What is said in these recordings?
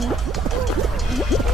やった!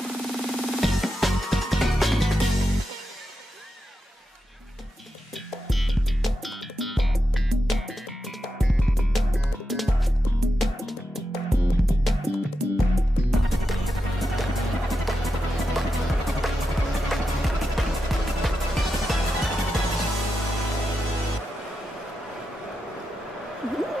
Woo!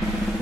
Bye.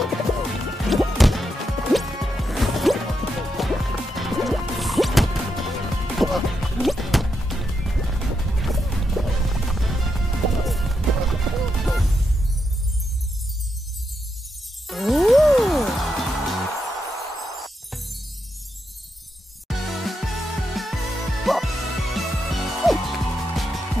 う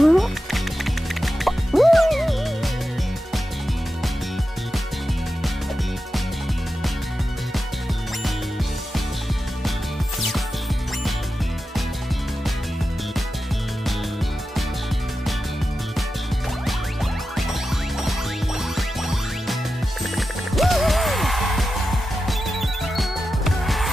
ん？うん？